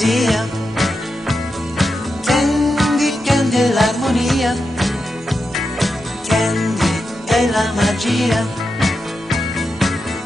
poesia, Candy, Candy è l'armonia, Candy è la magia,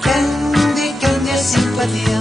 Candy, Candy è simpatia,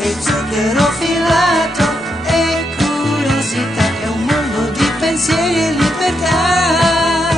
e zucchero filato, e curiosità, è un mondo di pensieri e libertà,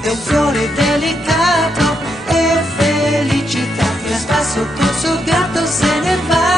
è un fiore delicato, e felicità, che a spasso col suo gatto se ne va.